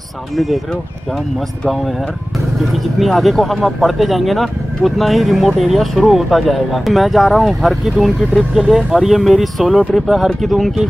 सामने देख रहे हो, क्या मस्त गाँव है यार। क्योंकि जितनी आगे को हम अब पढ़ते जाएँगे ना, उतना ही रिमोट एरिया शुरू होता जाएगा। मैं जा रहा हूँ हर की दून की ट्रिप के लिए, और ये मेरी सोलो ट्रिप है हर की दून की।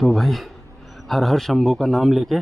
तो भाई, हर हर शंभू का नाम लेके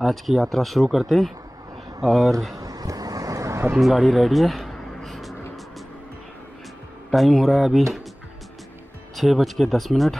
आज की यात्रा शुरू करते हैं, और अपनी गाड़ी रेडी है। टाइम हो रहा है अभी छः बज के दस मिनट।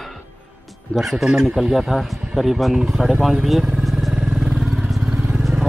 घर से तो मैं निकल गया था करीबन साढ़े पाँच बजे।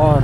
और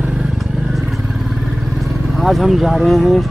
आज हम जा रहे हैं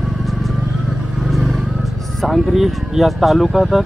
सांकरी या तालुका तक।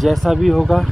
जैसा भी होगा।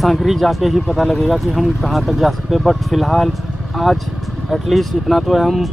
सांकरी जाके ही पता लगेगा कि हम कहाँ तक जा सकते हैं। बट फ़िलहाल आज एटलीस्ट इतना तो है, हम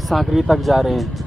सांकरी तक जा रहे हैं।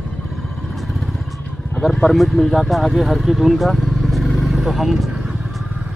अगर परमिट मिल जाता है आगे हर की दून का तो हम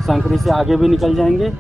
सांकरी से आगे भी निकल जाएँगे।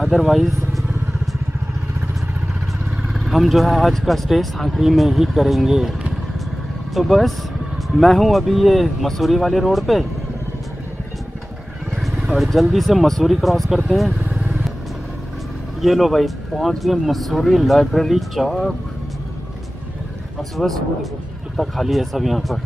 अदरवाइज़ हम जो है आज का स्टे सांकरी में ही करेंगे। तो बस, मैं हूँ अभी ये मसूरी वाले रोड पे। और जल्दी से मसूरी क्रॉस करते हैं। ये लो भाई, पहुँच गए मसूरी लाइब्रेरी चौक। और सुबह सुबह देखो, कितना खाली है सब यहाँ पर।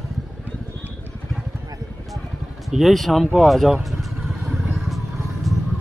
यही शाम को आ जाओ।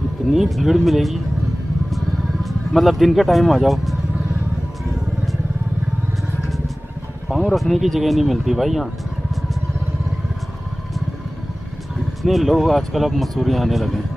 इतनी भीड़ मिलेगी। मतलब दिन के टाइम आ जाओ। पाँव रखने की जगह नहीं मिलती भाई यहाँ। इतने लोग आजकल अब मसूरी आने लगे हैं।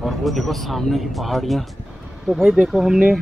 और वो देखो सामने की पहाड़ियाँ। तो भाई देखो हमने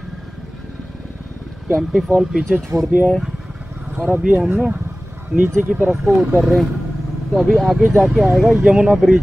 कैंपटी फॉल पीछे छोड़ दिया है और अभी हम ना नीचे की तरफ़ को उतर रहे हैं। तो अभी आगे जाके आएगा यमुना ब्रिज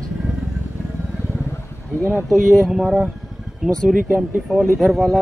ठीक है ना? तो ये हमारा मसूरी कैंपटी फॉल इधर वाला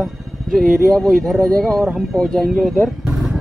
जो एरिया वो इधर रह जाएगा और हम पहुँच जाएँगे उधर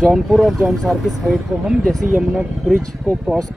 जौनपुर और जौनसार की साइड को। हम जैसे यमुना ब्रिज को क्रॉस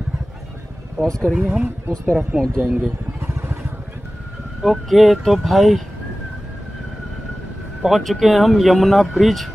क्रॉस करेंगे, हम उस तरफ़ पहुँच जाएँगे। ओके तो भाई, पहुँच चुके हैं हम यमुना ब्रिज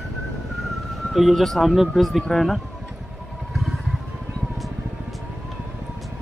तो ये जो सामने ब्रिज दिख रहा है ना,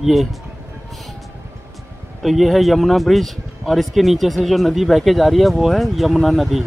ये। तो ये है यमुना ब्रिज और इसके नीचे से जो नदी बह के जा रही है, वो है यमुना नदी।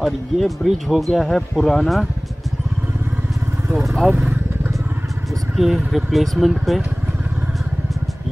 और ये ब्रिज हो गया है पुराना। तो अब उसके रिप्लेसमेंट पे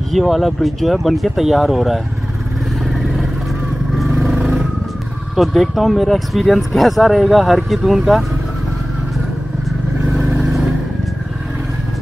ये वाला ब्रिज जो है बन के तैयार हो रहा है। तो देखता हूँ मेरा एक्सपीरियंस कैसा रहेगा हर की दून का।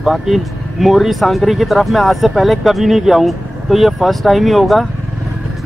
बाकी मोरी सांकरी की तरफ़ मैं आज से पहले कभी नहीं गया हूँ। तो ये फ़र्स्ट टाइम ही होगा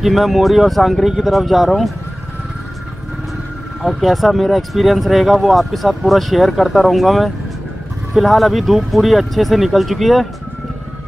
कि मैं मोरी और सांकरी की तरफ़ जा रहा हूँ। और कैसा मेरा एक्सपीरियंस रहेगा वो आपके साथ पूरा शेयर करता रहूँगा मैं। फ़िलहाल अभी धूप पूरी अच्छे से निकल चुकी है।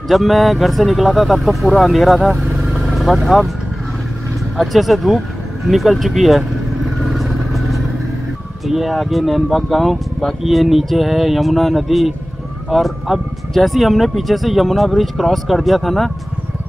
जब मैं घर से निकला था तब तो पूरा अंधेरा था। बट अब अच्छे से धूप निकल चुकी है। तो ये आगे नैनबाग गाँव, बाकी ये नीचे है यमुना नदी। और अब जैसे ही हमने पीछे से यमुना ब्रिज क्रॉस कर दिया था ना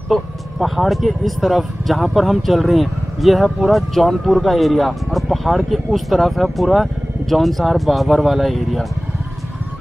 तो पहाड़ के इस तरफ़ जहाँ पर हम चल रहे हैं, ये है पूरा जौनपुर का एरिया। और पहाड़ के उस तरफ़ है पूरा जौनसार बाबर वाला एरिया।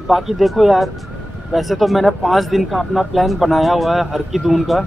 बाकी देखो यार, वैसे तो मैंने पाँच दिन का अपना प्लान बनाया हुआ है हर की दून का।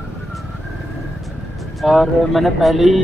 और मैंने पहले ही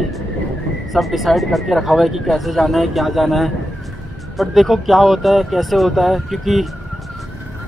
सब डिसाइड करके रखा हुआ है कि कैसे जाना है, क्या जाना है। बट देखो क्या होता है, कैसे होता है, क्योंकि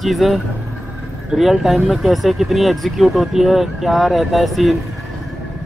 चीज़ें रियल टाइम में कैसे कितनी एग्जीक्यूट होती है, क्या रहता है सीन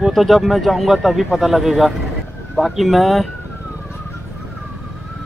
वो तो जब मैं जाऊँगा तभी पता लगेगा। बाकी मैं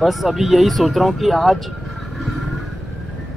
बस अभी यही सोच रहा हूँ कि आज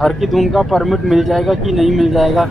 हर की दून का परमिट मिल जाएगा कि नहीं मिल जाएगा।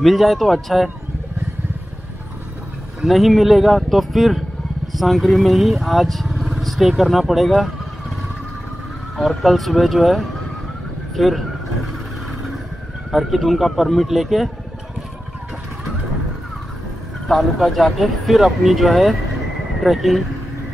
मिल जाए तो अच्छा है। नहीं मिलेगा तो फिर सांकरी में ही आज स्टे करना पड़ेगा। और कल सुबह जो है, फिर हर की दून का परमिट लेके तालुका जाके फिर अपनी जो है ट्रैकिंग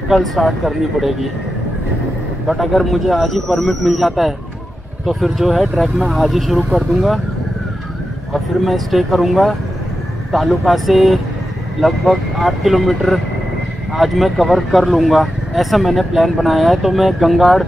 कल स्टार्ट करनी पड़ेगी। बट अगर मुझे आज ही परमिट मिल जाता है तो फिर जो है ट्रैक मैं आज ही शुरू कर दूँगा। और फिर मैं स्टे करूँगा तालुका से लगभग आठ किलोमीटर आज मैं कवर कर लूँगा। ऐसा मैंने प्लान बनाया है तो मैं गंगाड़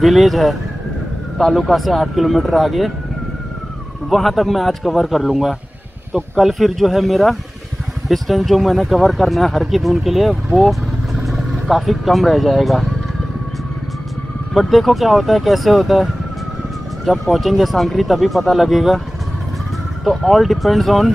विलेज है, तालुका से आठ किलोमीटर आगे। वहाँ तक मैं आज कवर कर लूँगा। तो कल फिर जो है मेरा डिस्टेंस जो मैंने कवर करना है हर की दून के लिए, वो काफ़ी कम रह जाएगा। बट देखो क्या होता है, कैसे होता है। जब पहुँचेंगे सांकरी, तभी पता लगेगा। तो ऑल डिपेंड्स ऑन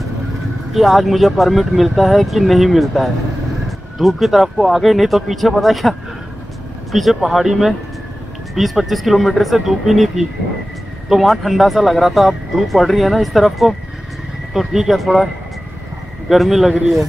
कि आज मुझे परमिट मिलता है कि नहीं मिलता है। धूप की तरफ़ को आ नहीं तो पीछे, पता क्या? पीछे पहाड़ी में 20-25 किलोमीटर से धूप ही नहीं थी। तो वहाँ ठंडा सा लग रहा था, अब धूप पड़ रही है ना इस तरफ़ को तो ठीक है, थोड़ा गर्मी लग रही है।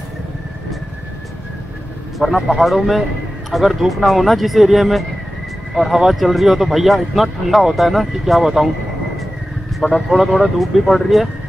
वरना पहाड़ों में अगर धूप ना हो ना जिस एरिया में और हवा चल रही हो तो भैया इतना ठंडा होता है ना कि क्या बताऊँ। बट अब थोड़ा थोड़ा धूप भी पड़ रही है।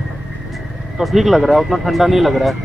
तो ठीक लग रहा है, उतना ठंडा नहीं लग रहा है।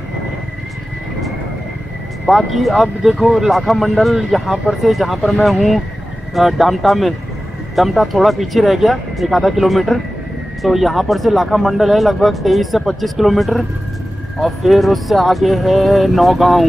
बाकी अब देखो, लाखा मंडल यहाँ पर से, जहाँ पर मैं हूँ डामटा में। डमटा थोड़ा पीछे रह गया, एक आधा किलोमीटर। तो यहाँ पर से लाखा मंडल है, लगभग तेईस से पच्चीस किलोमीटर। और फिर उससे आगे है नौगांव।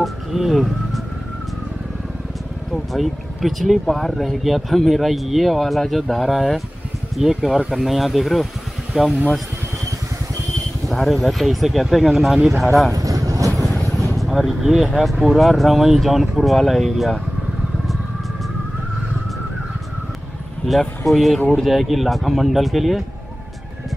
ओके। तो भाई, पिछली बार रह गया था मेरा ये वाला जो धारा है, ये कवर करना यहाँ देख रहे हो? क्या मस्त धारे बहते इसे कहते हैं गंगनानी धारा। और ये है पूरा रवई जौनपुर वाला एरिया। लेफ़्ट को ये रोड जाएगी लाखा मंडल के लिए।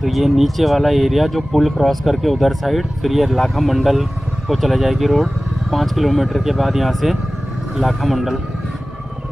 तो ये नीचे वाला एरिया जो पुल क्रॉस करके उधर साइड, फिर ये लाखा मंडल को चला जाएगी रोड। पाँच किलोमीटर के बाद यहाँ से लाखा मंडल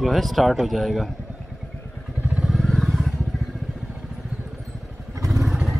जो है स्टार्ट हो जाएगा।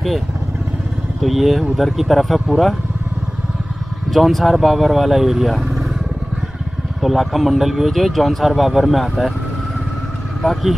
ओके तो ये उधर की तरफ़ है पूरा। जौनसार बाबर वाला एरिया। तो लाखा मंडल भी है जो जौनसार बाबर में आता है। बाकी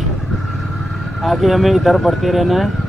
आगे हमें इधर बढ़ते रहना है।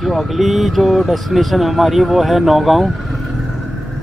जो अगली जो डेस्टिनेशन हमारी वो है नौगांव।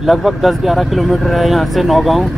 लगभग 10-11 किलोमीटर है यहाँ से नौगांव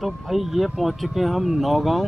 तो भाई ये पहुँच चुके हैं हम नौगांव।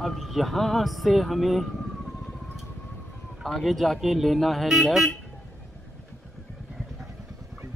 अब यहाँ से हमें आगे जाके लेना है लेफ़्ट।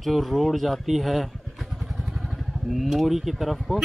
जो रोड जाती है मोरी की तरफ़ को।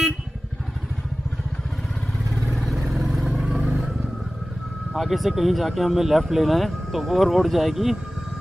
आगे से कहीं जाके हमें लेफ़्ट लेना है तो वो रोड जाएगी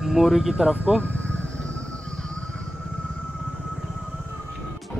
मोरी की तरफ़ को।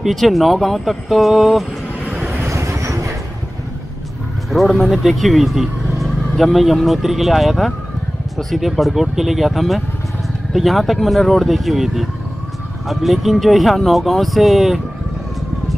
पीछे नौ गाँव तक तो रोड मैंने देखी हुई थी। जब मैं यमुनोत्री के लिए आया था तो सीधे बड़गोट के लिए गया था मैं। तो यहाँ तक मैंने रोड देखी हुई थी। अब लेकिन जो यहाँ नौगांव से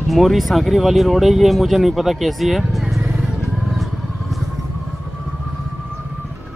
मोरी सांकरी वाली रोड है, ये मुझे नहीं पता कैसी है।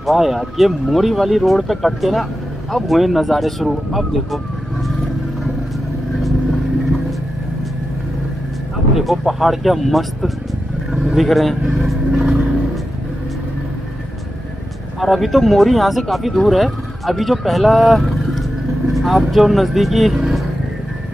वाह यार, ये मोरी वाली रोड पे कट के ना, अब हुए नज़ारे शुरू। अब देखो। देखो पहाड़ क्या मस्त दिख रहे हैं। और अभी तो मोरी यहाँ से काफ़ी दूर है। अभी जो पहला आप जो नज़दीकी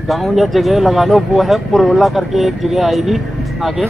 गाँव या जगह लगा लो, वो है पुरोला करके एक जगह आएगी आगे।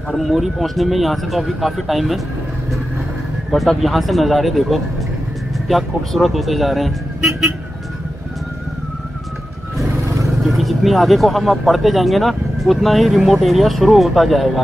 और मोरी पहुँचने में यहाँ से तो अभी काफ़ी टाइम है। बट अब यहाँ से नज़ारे देखो, क्या खूबसूरत होते जा रहे हैं। क्योंकि जितनी आगे को हम अब पढ़ते जाएँगे ना, उतना ही रिमोट एरिया शुरू होता जाएगा।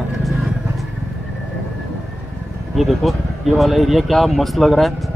ये देखो, ये वाला एरिया क्या मस्त लग रहा है।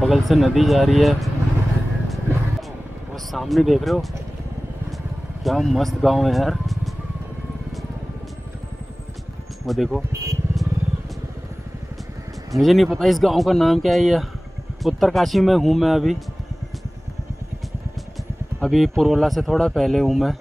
बगल से नदी जा रही है। वो सामने देख रहे हो, क्या मस्त गाँव है यार। वो देखो। मुझे नहीं पता इस गाँव का नाम क्या है, ये उत्तरकाशी में हूँ मैं अभी। अभी पुरोला से थोड़ा पहले हूँ मैं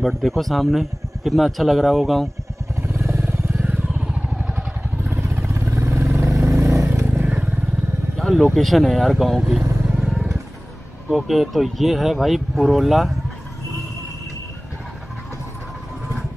बट देखो सामने कितना अच्छा लग रहा है। वो गाँव क्या लोकेशन है यार गाँव की? ओके तो ये है भाई पुरोला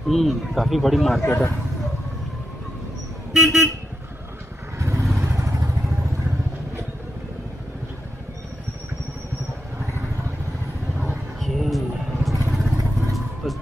हम्म काफ़ी बड़ी मार्केट है।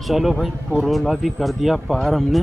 चलो भाई पुरोला भी कर दिया पार हमने।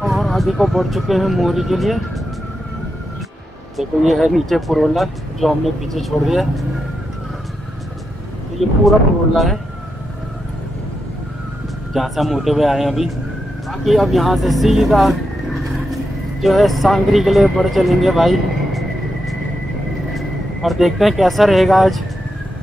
और आगे को बढ़ चुके हैं मोरी के लिए। देखो, ये है नीचे पुरोला जो हमने पीछे छोड़ दिया। तो ये पूरा पुरोला है। जहाँ से हम होते हुए आए अभी। बाकी अब यहाँ से सीधा जो है सांगरी के लिए बढ़ चलेंगे भाई। और देखते हैं कैसा रहेगा आज।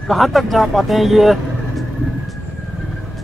कहाँ तक जा पाते हैं ये?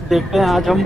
देखते हैं आज हम।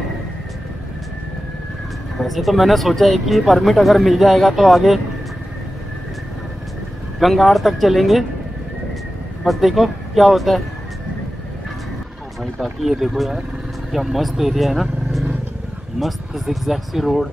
वैसे तो मैंने सोचा है कि परमिट अगर मिल जाएगा तो आगे गंगाड़ तक चलेंगे। बट देखो क्या होता है। ओ भाई बाकी ये देखो यार, क्या मस्त एरिया है ना। मस्त सी रोड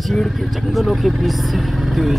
चीड़ के जंगलों के बीच से हुई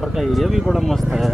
यहाँ पर का एरिया भी बड़ा मस्त है यार।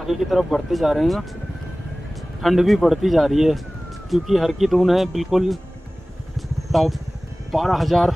आगे की तरफ़ बढ़ते जा रहे हैं ना। ठंड भी बढ़ती जा रही है क्योंकि हर की दून है बिल्कुल टॉप बारह हज़ार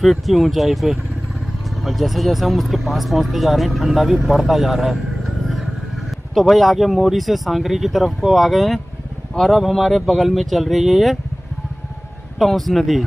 फीट की ऊंचाई पे। और जैसे जैसे हम उसके पास पहुँचते जा रहे हैं ठंडा भी बढ़ता जा रहा है। तो भाई आगे मोरी से सांकरी की तरफ़ को आ गए हैं और अब हमारे बगल में चल रही है ये टोंस नदी।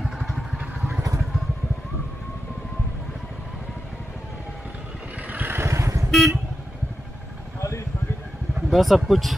बस अब कुछ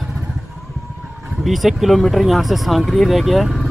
बीस एक किलोमीटर यहाँ से सांकरी रह गया है।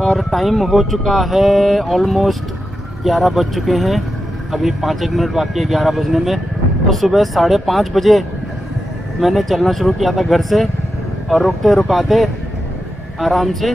और टाइम हो चुका है ऑलमोस्ट ग्यारह बज चुके हैं। अभी पाँच एक मिनट बाकी है ग्यारह बजने में। तो सुबह साढ़े पाँच बजे मैंने चलना शुरू किया था घर से और रुकते रुकाते आराम से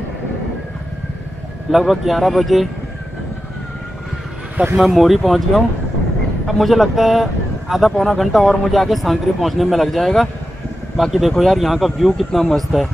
लगभग ग्यारह बजे तक मैं मोरी पहुँच गया हूँ। अब मुझे लगता है आधा पौना घंटा और मुझे आगे सांकरी पहुँचने में लग जाएगा। बाकी देखो यार, यहाँ का व्यू कितना मस्त है।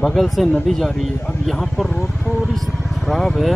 बगल से नदी जा रही है। अब यहाँ पर रोड थोड़ी सी खराब है।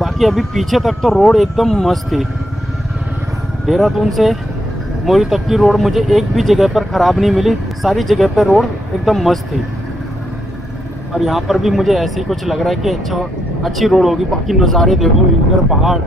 बाकी अभी पीछे तक तो रोड एकदम मस्त थी। देहरादून से मोरी तक की रोड मुझे एक भी जगह पर ख़राब नहीं मिली। सारी जगह पर रोड एकदम मस्त थी। और यहाँ पर भी मुझे ऐसे ही कुछ लग रहा है कि अच्छा अच्छी रोड होगी। बाकी नज़ारे देखो, इधर पहाड़,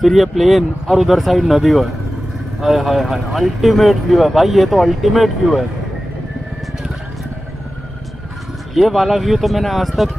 फिर ये प्लेन और उधर साइड नदी है। हाय हाय हाय अल्टीमेट व्यू है। भाई, ये तो अल्टीमेट व्यू है। ये वाला व्यू तो मैंने आज तक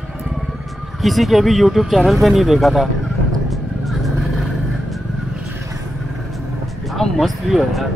किसी के भी यूट्यूब चैनल पे नहीं देखा था। क्या मस्त व्यू है यार।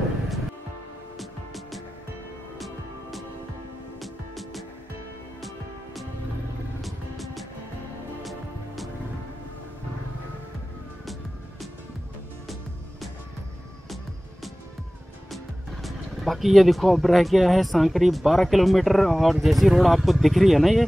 बाकी ये देखो, अब रह गया है सांकरी 12 किलोमीटर और जैसी रोड आपको दिख रही है ना ये,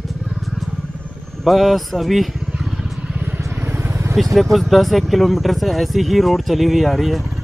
बस अभी पिछले कुछ 10 एक किलोमीटर से ऐसी ही रोड चली हुई आ रही है।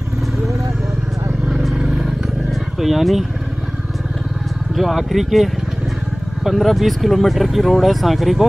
तो यानी जो आखिरी के 15-20 किलोमीटर की रोड है सांकरी को,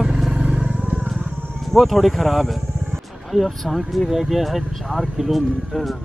वो थोड़ी ख़राब है। भाई, अब सांकरी रह गया है चार किलोमीटर।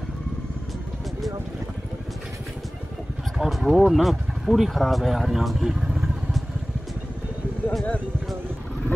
और रोड ना पूरी ख़राब है यार यहाँ की।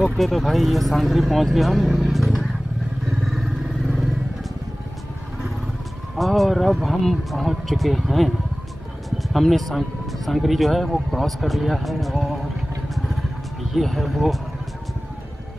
ओके तो भाई, ये सांकरी पहुँच गए हम। और अब हम पहुँच चुके हैं। हमने सांक, सांकरी जो है वो क्रॉस कर लिया है और ये है वो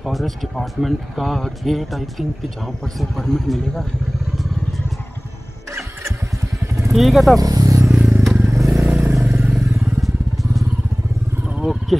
फॉरेस्ट डिपार्टमेंट का गेट आई थिंक जहाँ पर से परमिट मिलेगा। ठीक है तब। ओके।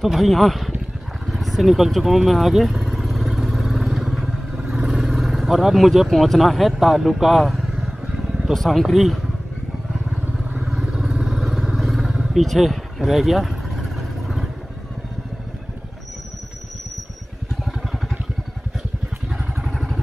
तो भाई यहाँ से निकल चुका हूँ मैं आगे। और अब मुझे पहुँचना है तालुका तो सांकरी। पीछे रह गया।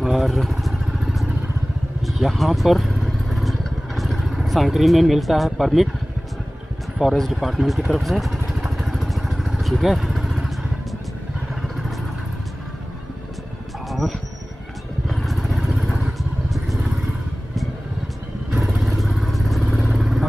और यहाँ पर सांकरी में मिलता है परमिट, फॉरेस्ट डिपार्टमेंट की तरफ़ से। ठीक है। और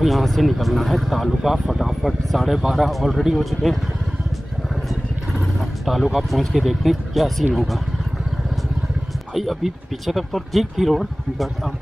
यहाँ से निकलना है। तालुका फटाफट साढ़े बारह ऑलरेडी हो चुके हैं। तालुका पहुँच के देखते हैं क्या सीन होगा। भाई, अभी पीछे तक तो ठीक थी रोड बट अब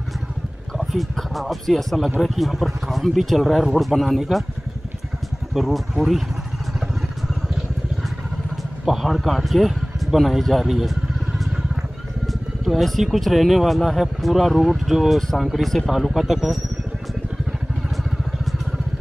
काफ़ी ख़राब सी ऐसा लग रहा है कि यहाँ पर काम भी चल रहा है रोड बनाने का। तो रोड पूरी पहाड़ काट के बनाई जा रही है। तो ऐसी कुछ रहने वाला है पूरा रूट जो सांकरी से तालुका तक है।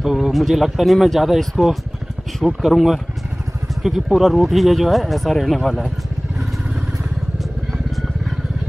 तो मुझे लगता नहीं मैं ज़्यादा इसको शूट करूँगा, क्योंकि पूरा रूट ही ये जो है, ऐसा रहने वाला है।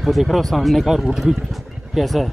वो देख रहे हो, सामने का रूट भी कैसा है।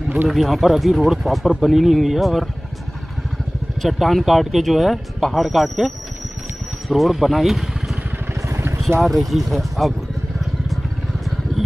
मतलब यहाँ पर अभी रोड प्रॉपर बनी नहीं हुई है और चट्टान काट के जो है, पहाड़ काट के रोड बनाई जा रही है अब।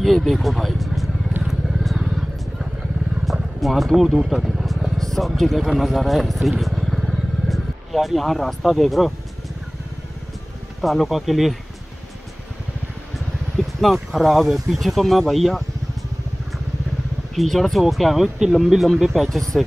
ये देखो भाई, वहाँ दूर दूर तक। सब जगह का नज़ारा है, ऐसे ही यार, यहाँ रास्ता देख रहे हो? तालुका के लिए कितना ख़राब है। पीछे तो मैं भैया कीचड़ से होके आया हूँ, इतनी लंबी, लंबे पैचेस से।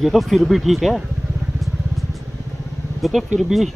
ये तो फिर भी ठीक है। ये तो फिर भी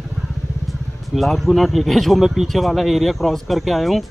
लाख गुना ठीक है, जो मैं पीछे वाला एरिया क्रॉस करके आया हूँ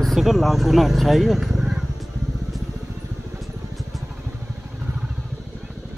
उससे तो लाख अच्छा ही है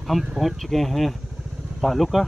हम पहुँच चुके हैं तालुका।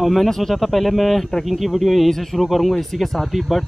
और मैंने सोचा था पहले मैं ट्रैकिंग की वीडियो यहीं से शुरू करूँगा इसी के साथ ही बट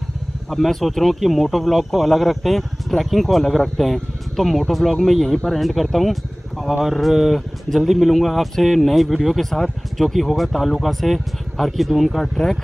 अब मैं सोच रहा हूँ कि मोटो व्लॉग को अलग रखते हैं, ट्रैकिंग को अलग रखते हैं। तो मोटो व्लॉग में यहीं पर एंड करता हूँ और जल्दी मिलूँगा आपसे नई वीडियो के साथ, जो कि होगा तालुका से हर की दून का ट्रैक।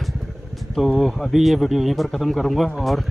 तो अभी ये वीडियो यहीं पर ख़त्म करूँगा और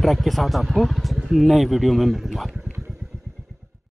ट्रैक के साथ आपको नए वीडियो में मिलूँगा।